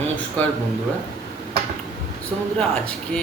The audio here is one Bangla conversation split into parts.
নমস্কার বন্ধুরা। সো বন্ধুরা, আজকে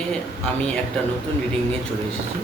আমি একটা নতুন রিডিং নিয়ে চলে এসেছি।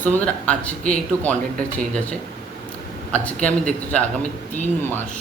সো বন্ধুরা, আজকে একটু কন্টেন্টটা চেঞ্জ আছে। আজকে আমি দেখতে চাই আগামী তিন মাস,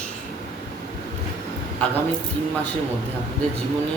আগামী তিন মাসের মধ্যে আপনাদের জীবনে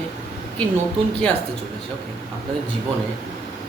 কি নতুন কি আসতে চলেছে ওকে আপনাদের জীবনে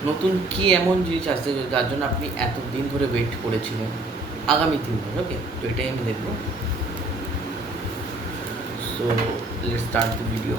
নতুন কি এমন জিনিস আসতে চলেছে যার জন্য আপনি এতদিন ধরে ওয়েট করেছিলেন আগামী তিন মাস ওকে তো এটাই আমি দেখব। So let's start the video.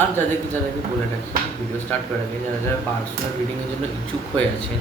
আর যাদেরকে যাদেরকে বলে রাখি ভিডিও স্টার্ট করার আগে যারা যারা পার্সোনাল রিডিংয়ের জন্য ইচ্ছুক হয়ে আছেন,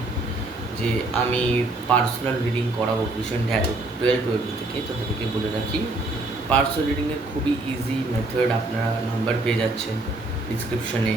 যে আমি পার্সোনাল রিডিং করাবো ড্যারো টুয়েলভ টুয়েলভ থেকে, তো তাদেরকে বলে রাখি পার্সোনাল রিডিংয়ের খুবই ইজি মেথড আপনারা নাম্বার পেয়ে যাচ্ছেন। ডিসক্রিপশনে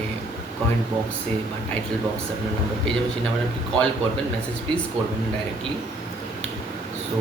কমেন্ট বক্সে বা টাইটেল বক্সে আপনার নাম্বার পেয়ে যাবেন, সেই নাম্বারে আপনি কল করবেন মেসেজ প্লিজ করবেন ডাইরেক্টলি সো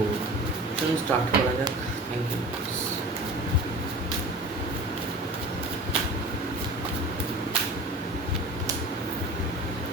চলুন স্টার্ট করা যাক। থ্যাংক ইউ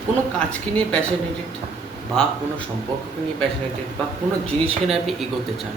কোনো কাজকে নিয়ে প্যাশনেটেড বা কোনো সম্পর্ককে নিয়ে প্যাশনেটেড বা কোনো জিনিসকে নিয়ে আপনি এগোতে চান?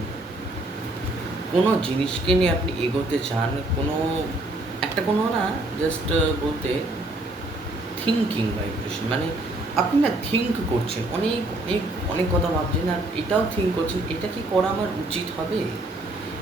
কোনো জিনিসকে নিয়ে আপনি এগোতে চান, কোনো, একটা কোনো না জাস্ট বলতে থিঙ্কিং ভাইব্রেশন মানে আপনি না থিঙ্ক করছেন। অনেক অনেক অনেক কথা ভাবছেন আর এটাও থিঙ্ক করছেন, এটা কি করা আমার উচিত হবে?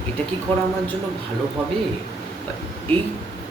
এটা কি করা আমার জন্য ভালো হবে? এই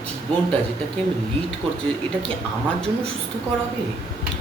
জীবনটা যেটাকে আমি লিড করছি, এটা কি আমার জন্য সুস্থ করাবে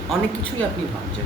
অনেক কিছুই আপনি ভাবছেন।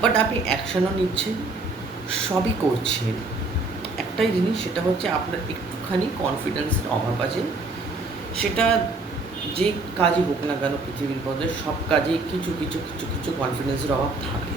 বাট আপনি অ্যাকশনও নিচ্ছেন, সবই করছেন। একটাই জিনিস, সেটা হচ্ছে আপনার একটুখানি কনফিডেন্সের অভাব আছে। সেটা যে কাজই হোক না কেন পৃথিবীর মধ্যে সব কাজে কিছু কিছু কিছু কিছু কনফিডেন্সের অভাব থাকে।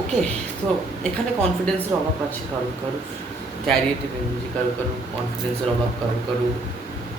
ওকে তো এখানে কনফিডেন্সের অভাব আছে কারও কারও ক্যারিয়েটিভ এনার্জি কারও কারও কনফিডেন্সের অভাব কারও কারও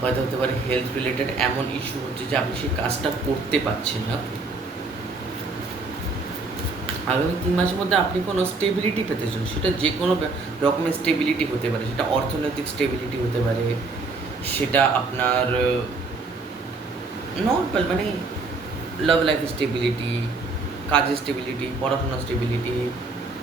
হয়তো হতে পারে হেলথ রিলেটেড এমন ইস্যু হচ্ছে যে আপনি সেই কাজটা করতে পারছেন না। আগামী তিন মাসের মধ্যে আপনি কোনো স্টেবিলিটি পেতে চান, সেটা যে কোনো রকমের স্টেবিলিটি হতে পারে, সেটা অর্থনৈতিক স্টেবিলিটি হতে পারে, সেটা আপনার নর্মাল মানে লাভ লাইফ স্টেবিলিটি কাজের স্টেবিলিটি পড়াশোনার স্টেবিলিটি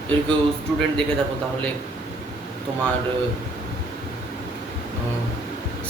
যদি কেউ স্টুডেন্ট দেখে থাকো তাহলে তোমার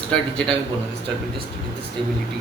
স্টাডি যেটা আমি বললাম স্টাডি স্টাডিতে স্টেবিলিটি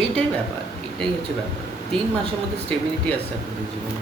এইটাই ব্যাপার এটাই হচ্ছে ব্যাপার। তিন মাসের মধ্যে স্টেবিলিটি আসছে আপনাদের জীবনে।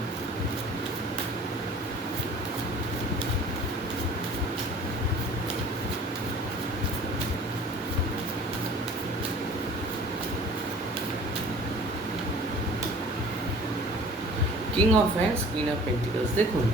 King of wands queen of pentacles দেখুন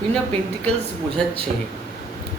কুইন অফ পেন্টিকলস বোঝাচ্ছে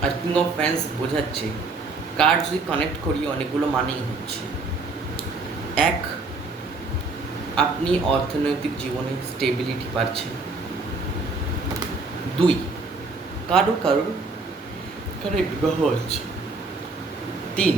আর কিং অফ ফ্যান্স বোঝাচ্ছে কার্ড যদি কানেক্ট করি, অনেকগুলো মানেই হচ্ছে। এক, আপনি অর্থনৈতিক জীবনে স্টেবিলিটি পাচ্ছেন। দুই, কারও কারোর কারও বিবাহ হচ্ছে। তিন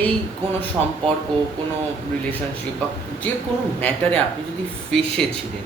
এই কোনো সম্পর্ক, কোনো রিলেশনশিপ বা যে কোনো ম্যাটারে আপনি যদি ফেসে ছিলেন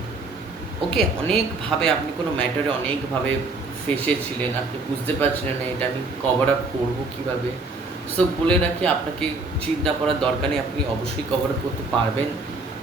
ওকে অনেকভাবে আপনি কোনো ম্যাটারে অনেকভাবে ফেসে ছিলেন, আপনি বুঝতে পারছিলেন না এটা আমি কভার আপ করব কীভাবে সো বলে রাখি আপনাকে চিন্তা করার দরকার নেই, আপনি অবশ্যই কভার আপ করতে পারবেন।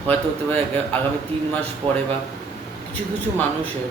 হয়তো হতে পারে আগামী তিন মাস পরে বা কিছু কিছু মানুষের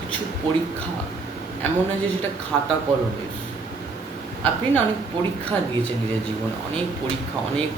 কিছু পরীক্ষা এমন না যে সেটা খাতা কলমের। আপনি না অনেক পরীক্ষা দিয়েছেন নিজের জীবনে, অনেক পরীক্ষা, অনেক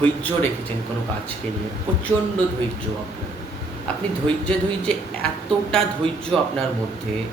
ধৈর্য রেখেছেন কোনো কাজকে নিয়ে, প্রচণ্ড ধৈর্য আপনার। আপনি ধৈর্যে ধৈর্যে এতটা ধৈর্য আপনার মধ্যে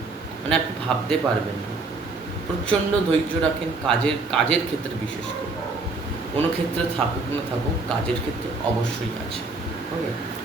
মানে আপনি ভাবতে পারবেন না। প্রচণ্ড ধৈর্য রাখেন কাজের কাজের ক্ষেত্রে বিশেষ করে। কোনো ক্ষেত্রে থাকুক না থাকুক, কাজের ক্ষেত্রে অবশ্যই আছে। ওকে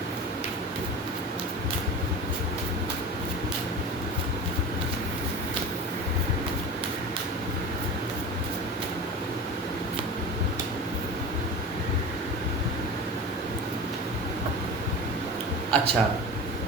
আচ্ছা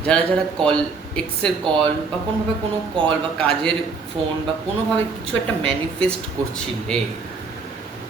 যারা যারা কল এক্সের কল বা কোনোভাবে কোনো কল বা কাজের ফোন বা কোনোভাবে কিছু একটা ম্যানিফেস্ট করছিলে,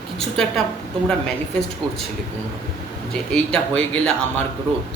কিছু তো একটা তোমরা ম্যানিফেস্ট করছিলে কোনোভাবে, যে এইটা হয়ে গেলে আমার গ্রোথ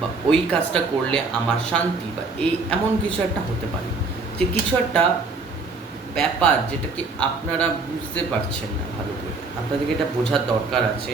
বা ওই কাজটা করলে আমার শান্তি বা এই এমন কিছু একটা হতে পারে, যে কিছু একটা ব্যাপার যেটা কি আপনারা বুঝতে পারছেন না ভালো করে। আপনাদেরকে এটা বোঝার দরকার আছে।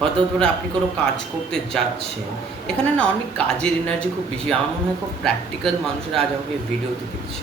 হয়তো ধরো আপনি কোনো কাজ করতে যাচ্ছেন, এখানে না অনেক কাজের এনার্জি খুব বেশি। আমার মনে হয় খুব প্র্যাকটিক্যাল মানুষেরা আজ আমাকে ভিডিওতে দেখছে।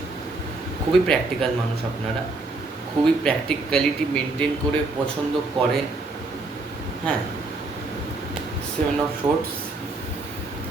খুবই প্র্যাকটিক্যাল মানুষ আপনারা। খুবই প্র্যাকটিক্যালিটি মেনটেন করে পছন্দ করেন। হ্যাঁ? Seven of swords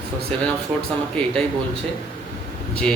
so seven of swords আমাকে এটাই বলছে যে,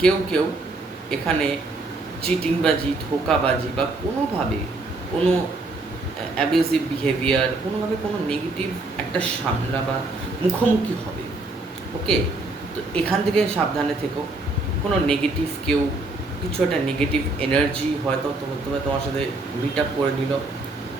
কেউ কেউ এখানে চিটিংবাজি ধোকাবাজি বা কোনোভাবে কোনো অ্যাবিউসিভ বিহেভিয়ার কোনোভাবে কোনো নেগেটিভ একটা সামলা বা মুখোমুখি হবে। ওকে তো এখান থেকে সাবধানে থেকো। কোনো নেগেটিভ কেউ, কিছু একটা নেগেটিভ এনার্জি হয়তো তোমার তোমার তোমার সাথে মিট আপ করে নিল।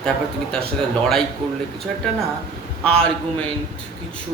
তারপর তুমি তার সাথে লড়াই করলে। কিছু একটা না আর্গুমেন্ট কিছু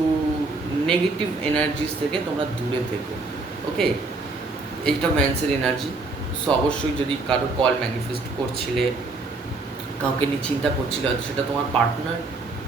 নেগেটিভ এনার্জিস থেকে তোমরা দূরে থেকো। ওকে এইটা ম্যান্সের এনার্জি সো অবশ্যই যদি কারও কল ম্যানিফেস্ট করছিলে কাউকে নিয়ে চিন্তা করছিলে, হয়তো সেটা তোমার পার্টনার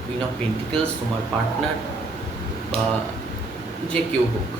কুইন অফ পেন্টিকেলস তোমার পার্টনার বা যে কেউ হোক।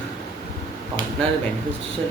পার্টনার ম্যানিফেস্টেশন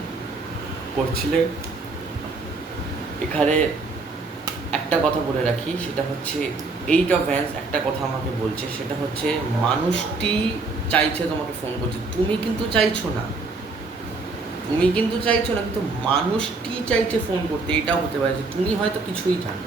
করছিলে। এখানে একটা কথা বলে রাখি, সেটা হচ্ছে এইট অফ ভ্যান্স একটা কথা আমাকে বলছে, সেটা হচ্ছে মানুষটি চাইছে তোমাকে ফোন করছে। তুমি কিন্তু চাইছো না। তুমি কিন্তু চাইছো না, কিন্তু মানুষটি চাইছে ফোন করতে, এটাও হতে পারে যে তুমি হয়তো কিছুই জানো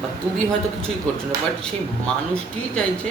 বা তুমি হয়তো কিছুই করছ না বাট সেই মানুষটিই চাইছে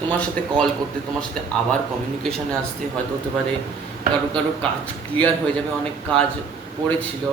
তোমার সাথে কল করতে, তোমার সাথে আবার কমিউনিকেশানে আসতে, হয়তো হতে পারে কারও কারও কাজ ক্লিয়ার হয়ে যাবে, অনেক কাজ পড়েছিল,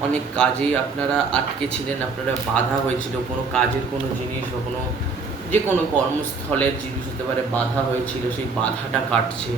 অনেক কাজেই আপনারা আটকে ছিলেন, আপনারা বাধা হয়েছিল, কোনো কাজের কোনো জিনিস বা কোনো যে কোনো কর্মস্থলের জিনিস হতে পারে বাধা হয়েছিল, সেই বাধাটা কাটছে।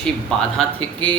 সেই বাধা থেকে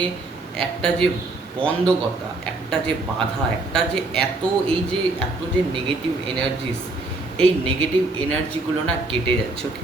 একটা যে বন্ধকতা, একটা যে বাধা, একটা যে এত, এই যে এত যে নেগেটিভ এনার্জিস এই নেগেটিভ এনার্জিগুলো না কেটে যাচ্ছে ওকে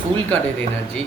ফুল কার্ডের এনার্জি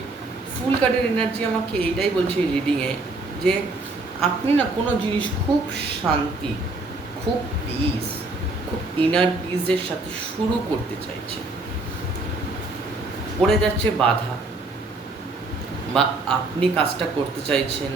ফুল কার্ডের এনার্জি আমাকে এইটাই বলছে রিডিংয়ে যে আপনি না কোনো জিনিস খুব শান্তি, খুব পিস খুব ইনার পিসের সাথে শুরু করতে চাইছেন পড়ে যাচ্ছে বাধা বা আপনি কাজটা করতে চাইছেন,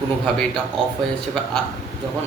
কোনোভাবে এটা অফ হয়ে যাচ্ছে বা যখন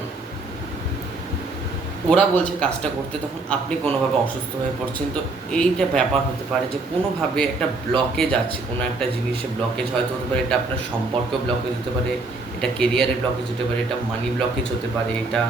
ওরা বলছে কাজটা করতে তখন আপনি কোনোভাবে অসুস্থ হয়ে পড়ছেন। তো এইটা ব্যাপার হতে পারে যে কোনোভাবে একটা ব্লকেজ আছে, কোনো একটা জিনিসে ব্লকেজ হয়তো হতে পারে, এটা আপনার সম্পর্ক ব্লকেজ হতে পারে, এটা কেরিয়ারে ব্লকেজ হতে পারে, এটা মানি ব্লকেজ হতে পারে, এটা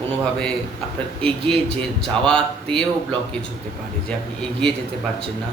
কোনোভাবে আপনার এগিয়ে যে যাওয়াতেও ব্লকেজ হতে পারে, যে আপনি এগিয়ে যেতে পারছেন না,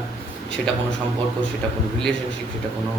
সেটা কোনো সম্পর্ক, সেটা কোনো রিলেশনশিপ সেটা কোনো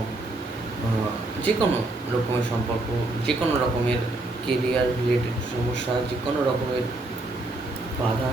যে কোনো রকমের সম্পর্ক, যে কোনো রকমের কেরিয়ার রিলেটেড সমস্যা, যে কোনো রকমের বাধা।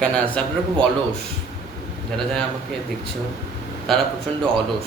কেন আছে আপনারা খুব অলস। যারা যারা আমাকে দেখছ, তারা প্রচণ্ড অলস।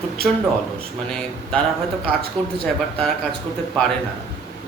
প্রচণ্ড অলস। মানে তারা হয়তো কাজ করতে চায় বাট তারা কাজ করতে পারে না।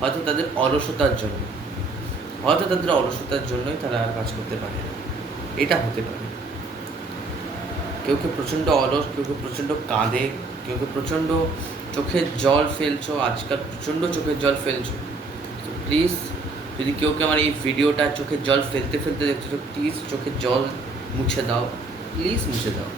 হয়তো তাদের অলসতার জন্য। হয়তো তাদের অলসতার জন্যই তারা আর কাজ করতে পারে না। এটা হতে পারে। কেউ কেউ প্রচণ্ড অলস, কেউ কেউ প্রচণ্ড কাঁদে, কেউ কেউ প্রচণ্ড চোখের জল ফেলছো, আজকাল প্রচণ্ড চোখের জল ফেলছো। তো প্লিজ যদি কেউ কেউ আমার এই ভিডিওটা চোখের জল ফেলতে ফেলতে দেখছ, তো প্লিজ চোখের জল মুছে দাও। প্লিজ মুছে দাও।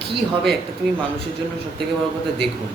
কি হবে একটা তুমি মানুষের জন্য সব থেকে বড় কথা দেখুন।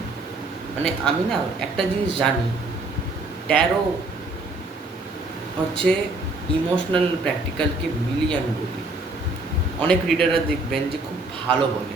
মানে আমি না একটা জিনিস জানি ট্যারো হচ্ছে ইমোশনাল প্র্যাকটিক্যালকে মিলিয়ে আমি বলি। অনেক রিডাররা দেখবেন যে খুব ভালো বলে।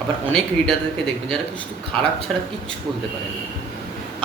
আবার অনেক রিডারদেরকে দেখবেন যারা কিছু খারাপ ছাড়া কিচ্ছু বলতে পারে না।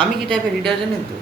আমি কি টাইপের রিডার জানেন তো?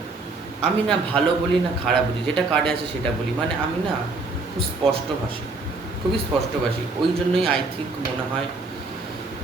আমি না ভালো বলি না খারাপ বলি, যেটা কার্ডে আছে সেটা বলি। মানে আমি না খুব স্পষ্ট ভাষী, খুবই স্পষ্টভাষী ওই জন্যই আই থিঙ্ক মনে হয়,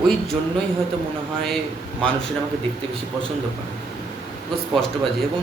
ওই জন্যই হয়তো মনে হয় মানুষের আমাকে দেখতে বেশি পছন্দ করে। খুব স্পষ্টবাজি এবং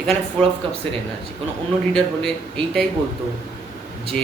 এখানে ফোর অফ কাপসের এনার্জি কোনো অন্য রিডার হলে এইটাই বলতো যে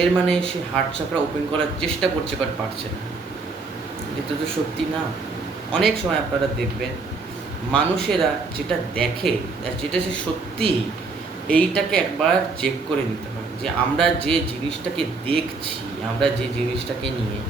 এর মানে সে হার্ট চাকরা ওপেন করার চেষ্টা করছে বাট পারছে না। যেটা তো সত্যি না। অনেক সময় আপনারা দেখবেন মানুষেরা যেটা দেখে, যেটা সে সত্যি, এইটাকে একবার চেক করে নিতে হয় যে আমরা যে জিনিসটাকে দেখছি, আমরা যে জিনিসটাকে নিয়ে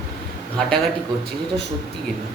ঘাটাঘাটি করছি, সেটা সত্যি কিনা?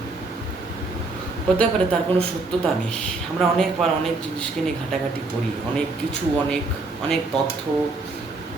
হতে পারে তার কোনো সত্যতা নেই। আমরা অনেকবার অনেক জিনিসকে নিয়ে ঘাটাঘাটি করি। অনেক কিছু, অনেক অনেক তথ্য,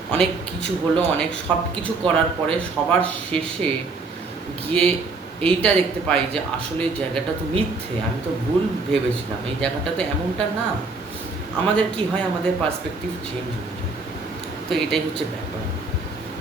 অনেক কিছু হলো, অনেক সব কিছু করার পরে সবার শেষে গিয়ে এইটা দেখতে পাই যে আসলে জায়গাটা তো মিথ্যে, আমি তো ভুল ভেবেছিলাম। এই জায়গাটা তো এমনটা না। আমাদের কি হয়, আমাদের পার্সপেক্টিভ চেঞ্জ হয়ে যায়। তো এটাই হচ্ছে ব্যাপার।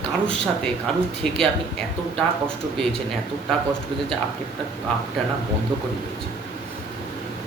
কারুর সাথে, কারুর থেকে আপনি এতটা কষ্ট পেয়েছেন, এতটা কষ্ট পেয়েছেন যে আপনি একটা কাপটা না বন্ধ করে দিয়েছেন।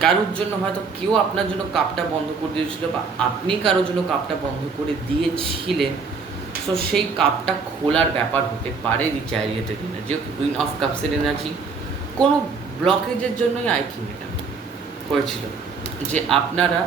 কারোর জন্য হয়তো কেউ আপনার জন্য কাপটা বন্ধ করে দিয়েছিল বা আপনি কারোর জন্য কাপটা বন্ধ করে দিয়েছিলেন। সো সেই কাপটা খোলার ব্যাপার হতে পারে দি চ্যারিয়েটের এনার্জি কুইন অফ কাপসের এনার্জি কোনো ব্লকেজের জন্যই আই থিঙ্ক এটা হয়েছিল যে আপনারা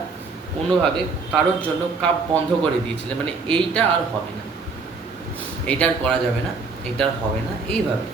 কোনোভাবে কারোর জন্য কাপ বন্ধ করে দিয়েছিলেন। মানে এইটা আর হবে না। এইটা আর করা যাবে না এটা আর হবে না, এইভাবে।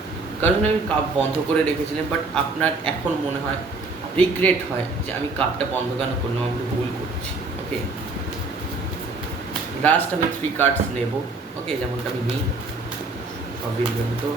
কারণ আমি কাপ বন্ধ করে রেখেছিলেন বাট আপনার এখন মনে হয় রিগ্রেট হয় যে আমি কাপটা বন্ধ কেন করলাম? আমি ভুল করছি ওকে লাস্ট আমি থ্রি কার্ডস নেব। ওকে যেমনটা আমি নিই। সবই মতো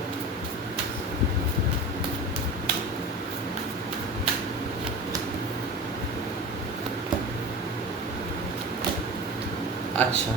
আচ্ছা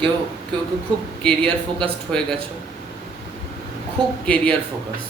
কেউ কেউ কেউ খুব কেরিয়ার ফোকাসড হয়ে গেছো? খুব কেরিয়ার ফোকাস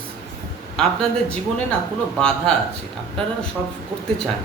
আপনাদের জীবনে না কোনো বাধা আছে। আপনারা সব করতে চান।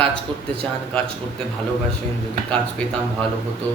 কাজ করতে চান, কাজ করতে ভালোবাসেন, যদি কাজ পেতাম ভালো হতো।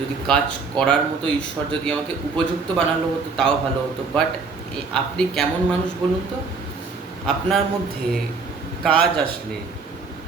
যদি কাজ করার মতো ঈশ্বর যদি আমাকে উপযুক্ত বানালো হতো, তাও ভালো হতো। বাট আপনি কেমন মানুষ বলুন তো? আপনার মধ্যে কাজ আসলে,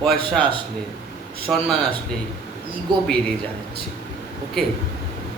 পয়সা আসলে, সম্মান আসলে ইগো বেড়ে যাচ্ছে ওকে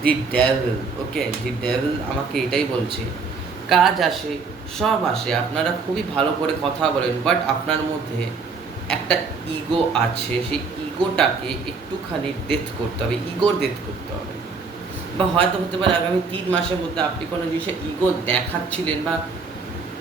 দি ডেভেল ওকে দি ডেভেল আমাকে এটাই বলছে, কাজ আসে, সব আসে। আপনারা খুবই ভালো করে কথা বলেন বাট আপনার মধ্যে একটা ইগো আছে, সেই ইগোটাকে একটুখানি ডেথ করতে হবে ইগো ডেথ করতে হবে। বা হয়তো হতে পারে আগামী তিন মাসের মধ্যে আপনি কোনো জিনিসে ইগো দেখাচ্ছিলেন বা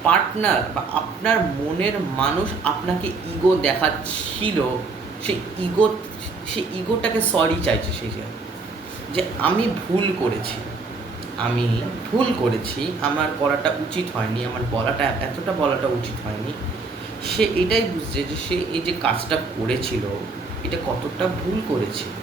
পার্টনার বা আপনার মনের মানুষ আপনাকে ইগো দেখাচ্ছিল, সেই ইগো সেই ইগোটাকে সরি চাইছে সেই যে আমি ভুল করেছি। আমি ভুল করেছি, আমার করাটা উচিত হয়নি, আমার বলাটা, এতটা বলাটা উচিত হয়নি। সে এটাই বুঝছে যে সে এই যে কাজটা করেছিল, এটা কতটা ভুল করেছিল।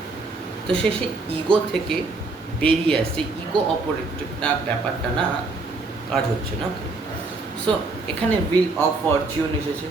তো সে সে ইগো থেকে বেরিয়ে আসছে। ইগো অপারেটরটা ব্যাপারটা না কাজ হচ্ছে না। সো এখানে বিল অফ ফরচিউন এসেছে।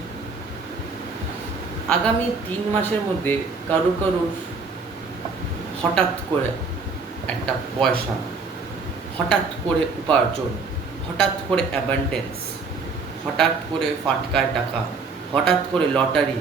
আগামী তিন মাসের মধ্যে কারও কারোর হঠাৎ করে একটা পয়সা, হঠাৎ করে উপার্জন, হঠাৎ করে অ্যাবান্ডেন্স হঠাৎ করে ফাটকায় টাকা, হঠাৎ করে লটারি,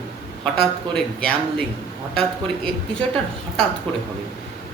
হঠাৎ করে গ্যামলিং হঠাৎ করে কিছু একটা হঠাৎ করে হবে।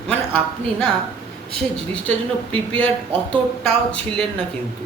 মানে আপনি না, সেই জিনিসটার জন্য প্রিপেয়ার অতটাও ছিলেন না কিন্তু।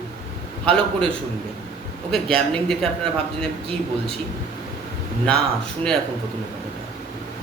ভালো করে শুনবেন। ওকে গ্যামলিং দেখে আপনারা ভাবছেন আমি কী বলছি? না, শুনে রাখুন প্রথমে কথাটা।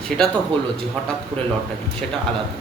সেটা তো হলো যে হঠাৎ করে লটারি, সেটা আলাদা।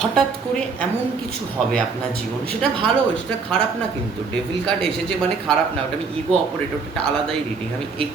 হঠাৎ করে এমন কিছু হবে আপনার জীবনে, সেটা ভালো, সেটা খারাপ না কিন্তু। ডেভিল কার্ড এসেছে মানে খারাপ না, ওটা আমি ইগো অপারেটর একটা আলাদাই রিডিং আমি এই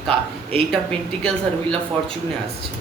এইটা পেন্টিক্যালস আর উইল অফ ফরচুনে আসছে।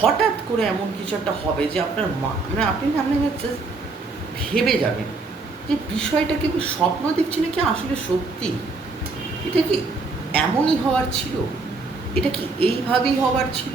হঠাৎ করে এমন কিছু একটা হবে যে আপনার মা মানে আপনি আপনি ভেবে যাবেন যে বিষয়টা কি স্বপ্ন দেখছি নাকি আসলে সত্যি? এটা কি এমনই হওয়ার ছিল? এটা কি এইভাবেই হওয়ার ছিল?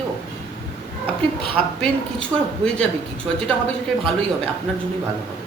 আপনি ভাববেন কিছু আর হয়ে যাবে কিছু, আর যেটা হবে সেটাই ভালোই হবে, আপনার জন্যই ভালো হবে।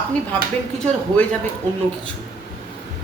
আপনি ভাববেন কিছু আর হয়ে যাবে অন্য কিছু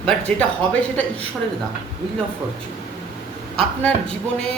বাট যেটা হবে সেটা ঈশ্বরের দাম উইল অফ ফরচুন আপনার জীবনে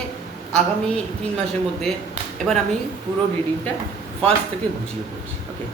আগামী তিন মাসের মধ্যে এবার আমি পুরো রিডিংটা ফার্স্ট থেকে বুঝিয়ে পড়ছি ওকে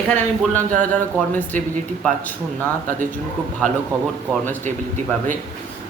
এখানে আমি বললাম, যারা যারা কর্মের স্টেবিলিটি পাচ্ছ না, তাদের জন্য খুব ভালো খবর, কর্মের স্টেবিলিটি পাবে।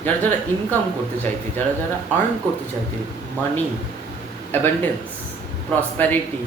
যারা যারা ইনকাম করতে চাইতে, যারা যারা আর্ন করতে চাইতে মানি অ্যাবেন্ডেন্স প্রসপ্যারিটি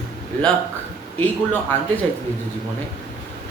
লাক এইগুলো আনতে চাইতে নিজের জীবনে,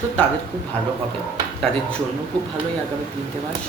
তো তাদের খুব ভালো হবে। তাদের জন্য খুব ভালোই আগামী তিনটে মাস।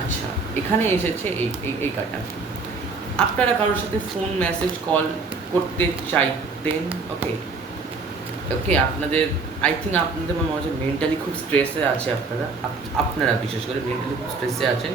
আচ্ছা এখানে এসেছে এই এই এই কার্ডটা আপনারা কারোর সাথে ফোন মেসেজ কল করতে চাইতেন ওকে ওকে আপনাদের আই থিঙ্ক আপনাদের মনে হচ্ছে মেন্টালি খুব স্ট্রেসে আছে আপনারা। আপ- আপনারা, বিশেষ করে মেন্টালি খুব স্ট্রেসে আছেন।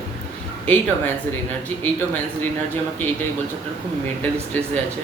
এইট অফ ম্যান্সের এনার্জি এইট অফ ম্যান্সের এনার্জি আমাকে এইটাই বলছে, আপনারা খুব মেন্টালি স্ট্রেসে আছেন।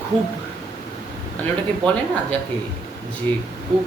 খুব মানে ওটাকে বলে না, যাকে, যে খুব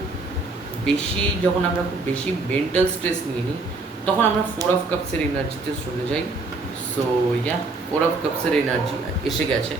বেশি, যখন আমরা খুব বেশি মেন্টাল স্ট্রেস নিয়ে নিই, তখন আমরা ফোর অফ কাপসের এনার্জিতে চলে যাই। সো ইয়া ফোর অফ কাপসের এনার্জি এসে গেছে।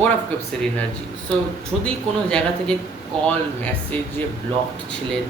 ফোর অফ কাপসের এনার্জি। সো যদি কোনো জায়গা থেকে কল মেসেজে ব্লকড ছিলেন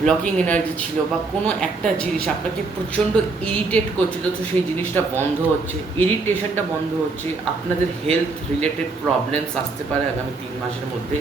ব্লকিং এনার্জি ছিল বা কোনো একটা জিনিস আপনাকে প্রচণ্ড ইরিটেট করছিল, তো সেই জিনিসটা বন্ধ হচ্ছে। ইরিটেশনটা বন্ধ হচ্ছে, আপনাদের হেলথ রিলেটেড প্রবলেমস আসতে পারে আগামী তিন মাসের মধ্যে।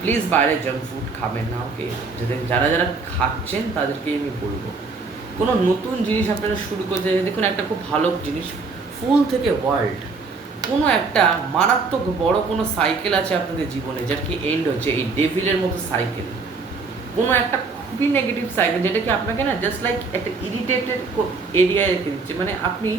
প্লিজ বাইরে জাঙ্ক ফুড খাবেন না ওকে যাদের, যারা যারা খাচ্ছেন, তাদেরকে আমি বলব। কোনো নতুন জিনিস আপনারা শুরু করতে দেখুন, একটা খুব ভালো জিনিস, ফুল থেকে ওয়ার্ল্ড কোনো একটা মারাত্মক বড় কোনো সাইকেল আছে আপনাদের জীবনে যার কি এন্ড হচ্ছে? এই ডেভিলের মতো সাইকেল। কোনো একটা খুবই নেগেটিভ সাইকেল, যেটা কি আপনাকে না জাস্ট লাইক একটা ইরিটেটেড এরিয়ায় রেখে দিচ্ছে। মানে আপনি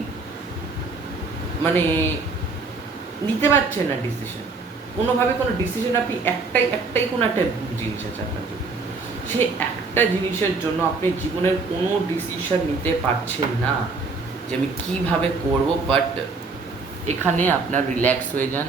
মানে নিতে পারছেন না ডিসিশন কোনোভাবে কোনো ডিসিশন আপনি একটাই একটাই কোনো একটা জিনিস আছে আপনার জীবনে সে একটা জিনিসের জন্য আপনি জীবনের কোনো ডিসিশন নিতে পারছেন না যে আমি কীভাবে করব বাট এখানে আপনার রিল্যাক্স হয়ে যান।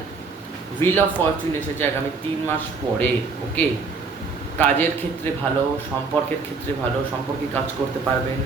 হুইল অফ ফরচুন এসেছে আগামী তিন মাস পরে ওকে কাজের ক্ষেত্রে ভালো, সম্পর্কের ক্ষেত্রে ভালো, সম্পর্কে কাজ করতে পারবেন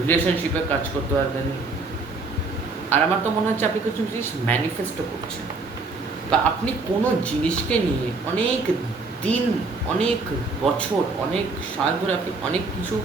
রিলেশনশিপে কাজ করতে পারবেন। আর আমার তো মনে হচ্ছে আপনি কিছু জিনিস ম্যানিফেস্টো করছেন। বা আপনি কোনো জিনিসকে নিয়ে অনেক দিন, অনেক বছর, অনেক সাল ধরে আপনি অনেক কিছু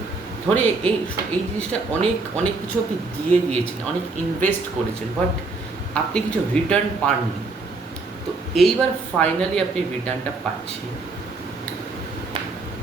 ধরে এই এই জিনিসটা অনেক অনেক কিছু আপনি দিয়ে দিয়েছেন, অনেক ইনভেস্ট করেছেন। বাট আপনি কিছু রিটার্ন পাননি, তো এইবার ফাইনালি আপনি রিটার্নটা পাচ্ছেন।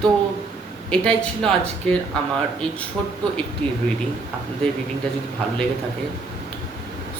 তো এটাই ছিল আজকের আমার এই ছোট্ট একটি রিডিং আপনাদের রিডিংটা যদি ভালো লেগে থাকে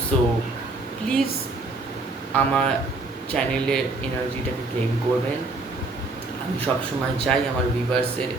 সো প্লিজ আমার চ্যানেলের এনার্জিটাকে ক্লেম করবেন। আমি সবসময় চাই আমার ভিভার্সের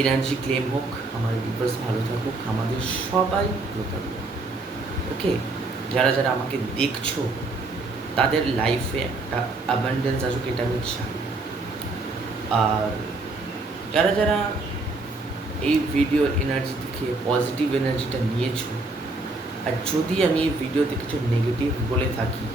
এনার্জি ক্লেম হোক, আমার ভিভার্স ভালো থাকুক, আমাদের সবাই ভালো থাকুক। ওকে যারা যারা আমাকে দেখছ, তাদের লাইফে একটা অ্যাবান্ডেন্স আসুক এটা আমি চাই। আর যারা যারা এই ভিডিওর এনার্জি থেকে পজিটিভ এনার্জিটা নিয়েছো, আর যদি আমি এই ভিডিওতে কিছু নেগেটিভ বলে থাকি,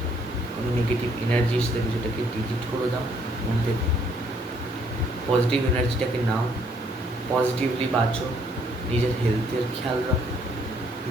কোনো নেগেটিভ এনার্জি এসে থাকে ডিজিট করে দাও, মন থেকে। পজিটিভ এনার্জিটাকে নাও পজিটিভলি বাঁচো, নিজের হেলথের খেয়াল রাখো,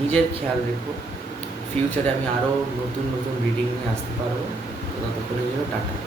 নিজের খেয়াল রেখো। ফিউচারে আমি আরও নতুন নতুন রিডিং নিয়ে আসতে পারব। ততক্ষণের জন্য টাটা।